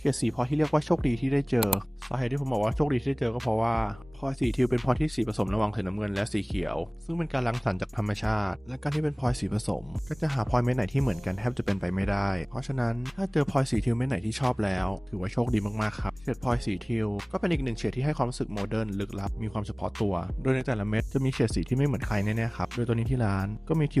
เขตสีพลอยที่เรียกว่าโชคดีที่ได้เจอสาเหตุที่ผมบอกว่าโชคดีที่ได้เจอก็เพราะว่า พลอยสีทิวเป็นพลอยที่สีผสมระหว่างสีน้ำเงินและสีเขียว ซึ่งเป็นการรังสรรค์จากธรรมชาติ และการที่เป็นพลอยสีผสม ก็จะหาพลอยเม็ดไหนที่เหมือนกันแทบจะเป็นไปไม่ได้ เพราะฉะนั้นถ้าเจอพลอยสีทิวเม็ดไหนที่ชอบแล้ว ถือว่าโชคดีมากๆครับเฉดพลอยสีทิวก็เป็นอีกหนึ่งเฉดที่ให้ความรู้สึกโมเดิร์นลึกลับมีความเฉพาะตัว โดยในแต่ละเม็ดจะมีเฉดสีที่ไม่เหมือนใครแน่ๆครับโดยตัวนี้ที่ร้านก็มีทิ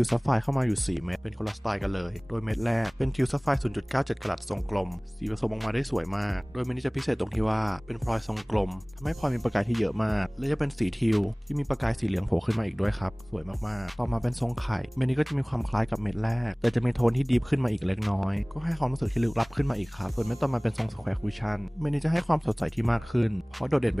วซัฟไฟเข้ามาอยู่ 4 เม็ดเป็นคนละสไตล์กันเลย โดยเม็ดแรกเป็นทิวซัฟไฟ0.97 กรัตทรงกลม สีผสมออกมาได้สวยมาก โดยเม็ดนี้จะพิเศษตรงที่ว่าเป็นพลอยทรงกลมทำให้พลอยมีประกายที่เยอะมากและจะเป็นสีทิว ที่มีประกายสีเหลืองโผล่ขึ้นมาอีกด้วยครับ สวยมากๆ ต่อมาเป็นทรงไข่เม็ดนี้ก็จะมีความคล้ายกับเม็ดแรก แต่จะมีโทนที่ดีฟขึ้นมาอีกเล็กน้อย ก็ให้ความรู้สึกที่ลึกลับขึ้นมาอีกครับ ส่วนเม็ดต่อมาเป็นทรงสแควร์คูชั่นเม็ดนี้จะให้ความสดใสที่มากขึ้น เพราะโดดเด่นไป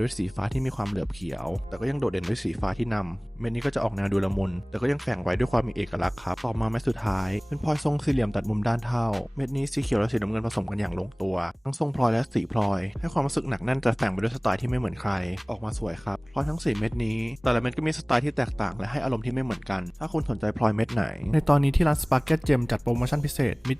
ด้วยสีฟ้าที่มีความเหลือบเขียว แต่ก็ยังโดดเด่นด้วยสีฟ้าที่นำเม็ดนี้ก็จะออกแนวดูละมุน แต่ก็ยังแฝงไว้ด้วยความมีเอกลักษณ์ครับ ต่อมาเม็ดสุดท้าย เป็นพลอยทรงสี่เหลี่ยมตัดมุมด้านเท่า เม็ดนี้สีเขียวและสีน้ำเงินผสมกันอย่างลงตัว ทั้งทรงพลอยและสีพลอย ให้ความรู้สึกหนักแน่นแต่แฝงไปด้วยสไตล์ที่ไม่เหมือนใคร ออกมาสวยครับพลอยทั้งสี่เม็ดนี้ แต่ละเม็ดก็มีสไตล์ที่แตกต่างและให้อารมณ์ที่ไม่เหมือนกัน ถ้าคุณสนใจพลอยเม็ดไหน ในตอนนี้ที่ร้าน Sparket Gem จัดโปรโมชั่นพิเศษ Mid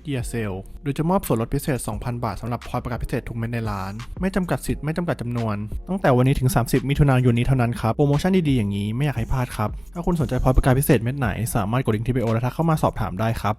Year Sale โดยจะมอบส่วนลดพิเศษ 2,000 บาทสำหรับพลอยประกาศพิเศษทุกเม็ดในร้าน ไม่จำกัดสิทธิ์ไม่จำกัดจำนวน ตั้งแต่วันนี้ถึง 30 มิถุนายนนี้เท่านั้นครับโปรโมชั่นดีๆอย่างนี้ไม่อยากให้พลาดครับถ้าคุณสนใจพลอยประกาศพิเศษเม็ดไหนสามารถกดลิงก์ที่ไบโอและทักเข้ามาสอบถามได้ครับ